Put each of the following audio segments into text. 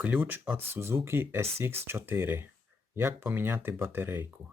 Ключ від Suzuki SX4. Як поміняти батарейку?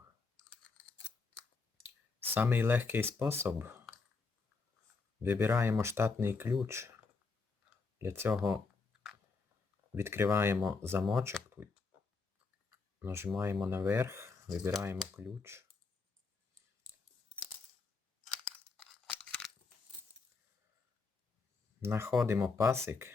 Самий легкий спосіб. Вибираємо штатний ключ. Для цього відкриваємо замочок. Нажимаємо наверх, вибираємо ключ. Находимо пасик.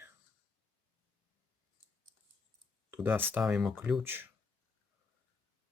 Туди ставимо ключ.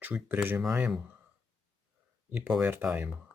Чуть прижимаємо і повертаємо.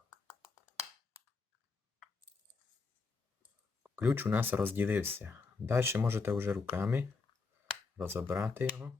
Ключ у нас розділився. Далі можете вже руками розібрати його.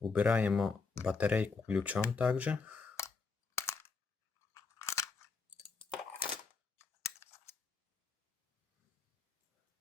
Убираємо батарейку ключом також.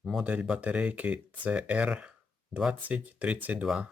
Модель батарейки CR2032.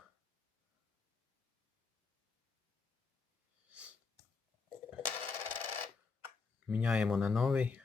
Міняємо на новий.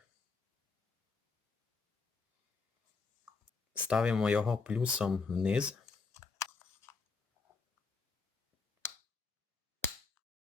Ставимо його плюсом вниз.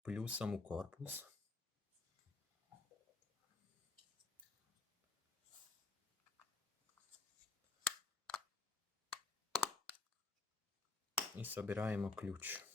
Плюсом у корпус. І собираємо ключ.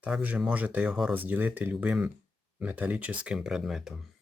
Також можете його розділити любим металічним предметом.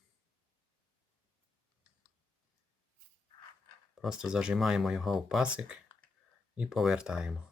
Просто зажимаємо його в пасик і повертаємо.